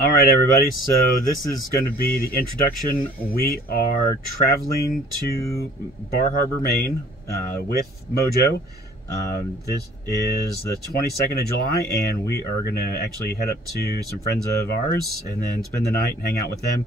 All right, everybody. So this is going to be the introduction. We are traveling to Bar Harbor, Maine uh, with Mojo. Um, this is the 22nd of July, and we are going to actually head up to some friends of ours and then spend the night and hang out with them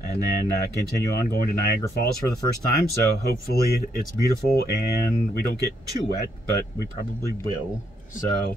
and then uh, continue on going to Niagara Falls for the first time. So hopefully it's beautiful and we don't get too wet, but we probably will. So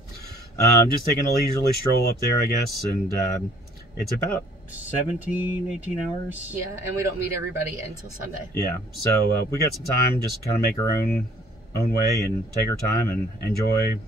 um, just taking a leisurely stroll up there, I guess, and um, it's about 17, 18 hours. Yeah, and we don't meet everybody until Sunday. Yeah, so uh, we got some time, just kind of make our own own way and take our time and enjoy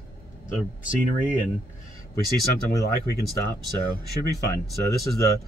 the scenery. And if we see something we like, we can stop. So should be fun. So this is the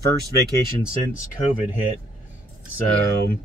first vacation since COVID hit. So,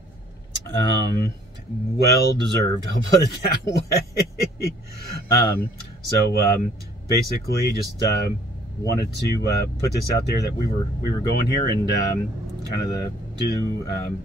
um, well deserved. I'll put it that way. um, so um, basically, just. Um, wanted to uh, put this out there that we were we were going here and um, kind of the do um,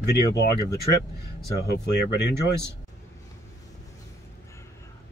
video blog of the trip. So hopefully everybody enjoys.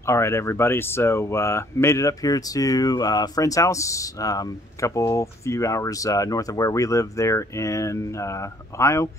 All right, everybody. So uh, made it up here to uh, friend's house, a um, couple few hours uh, north of where we live there in uh, Ohio,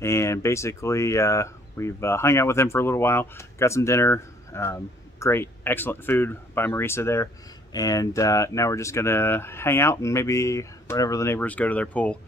and basically uh, we've hung out with them for a little while. Got some dinner. Um, great, excellent food by Marisa there and uh, now we're just gonna hang out and maybe whenever the neighbors go to their pool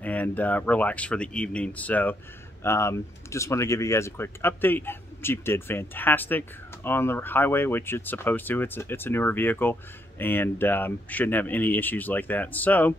and uh, relax for the evening. So um, just wanted to give you guys a quick update. Jeep did fantastic on the highway which it's supposed to. It's a, it's a newer vehicle and um, shouldn't have any issues like that. So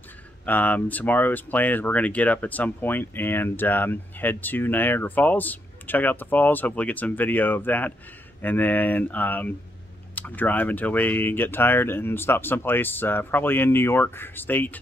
um, tomorrow's plan is we're going to get up at some point and um, head to Niagara Falls check out the falls hopefully get some video of that. And then um, drive until we get tired and stop someplace, uh, probably in New York State.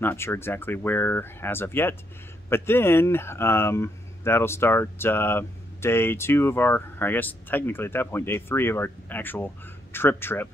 Not sure exactly where as of yet. But then um, that'll start uh, day two of our, I guess technically at that point, day three of our actual trip trip.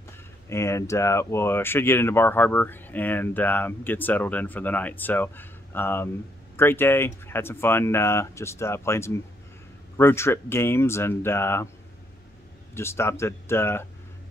And uh, we'll should get into Bar Harbor and um, get settled in for the night. So um, great day, had some fun, uh, just uh, playing some road trip games and uh, just stopped at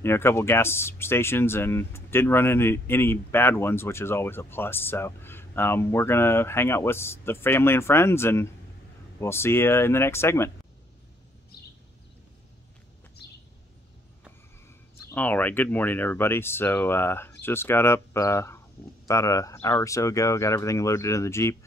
you know, a couple gas stations and didn't run into any bad ones, which is always a plus. So um, we're going to hang out with the family and friends and we'll see you in the next segment. All right, good morning, everybody. So uh, just got up uh, about an hour or so ago, got everything loaded in the Jeep,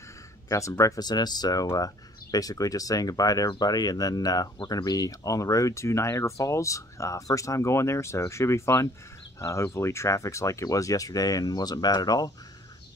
got some breakfast in us. So uh, basically just saying goodbye to everybody and then uh, we're going to be on the road to Niagara Falls. Uh, first time going there, so should be fun. Uh, hopefully traffic's like it was yesterday and wasn't bad at all.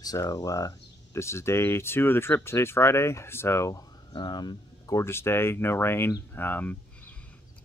So uh, this is day two of the trip. Today's Friday, so um, gorgeous day, no rain. Um,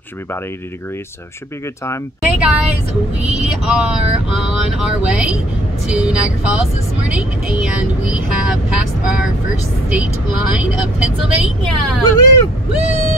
should be about 80 degrees, so it should be a good time. Hey guys, we are on our way to Niagara Falls this morning, and we have passed our first state line of Pennsylvania. Woo! -woo! Woo!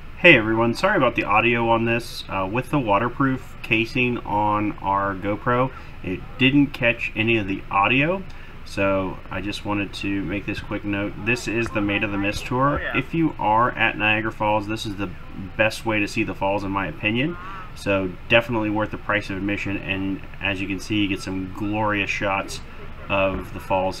Hey everyone, sorry about the audio on this. Uh, with the waterproof casing on our GoPro, it didn't catch any of the audio. So I just wanted to make this quick note. This is the Maid of the Mist tour. Oh. If you are at Niagara Falls, this is the best way to see the falls in my opinion. So definitely worth the price of admission. And as you can see, you get some glorious shots of the falls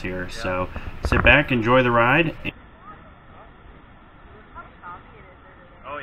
here. So sit back, enjoy the ride.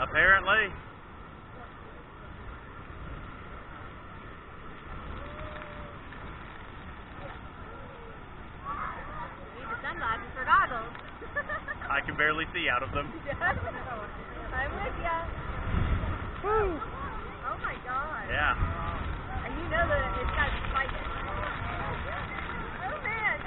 Apparently. Need the sunglasses for goggles. I can barely see out of them. I'm with ya. Oh my god. Yeah. And you know that it's got spikes. Oh man.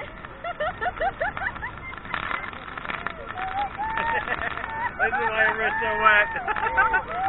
this is why everyone's so wet.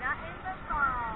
Not in the fall.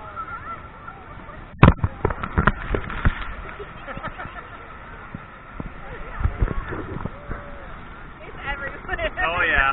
It's everywhere. oh yeah.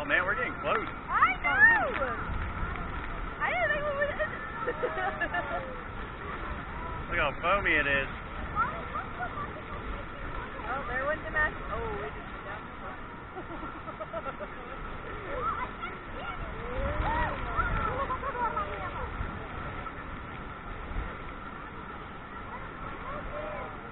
Oh man, close. I know. I didn't think we would. Look how foamy it is. oh, there went the mess. Oh, we just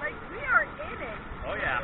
like we are in it. Oh yeah.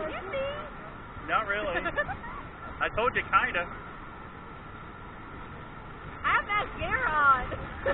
Can you see? Not really. I told you, kinda. I have that gear on.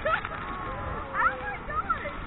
oh my gosh.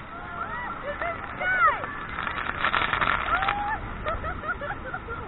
This is nuts.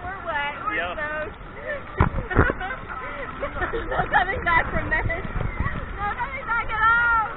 We're wet. We're Yep. soaked. no coming back from this. No coming back at all.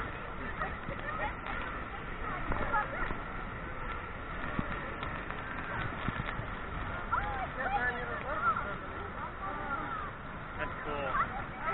That's cool.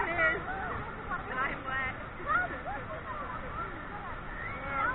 It is. And I'm wet. oh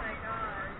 my gosh.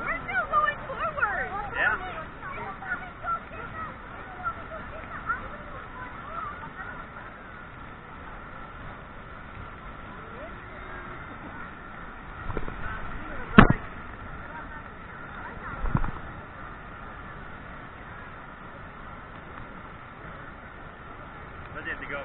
We're still going forward. Yeah.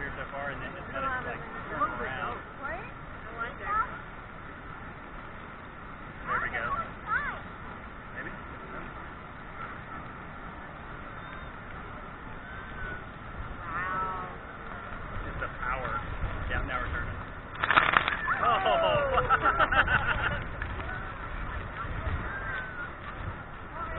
Here so far and then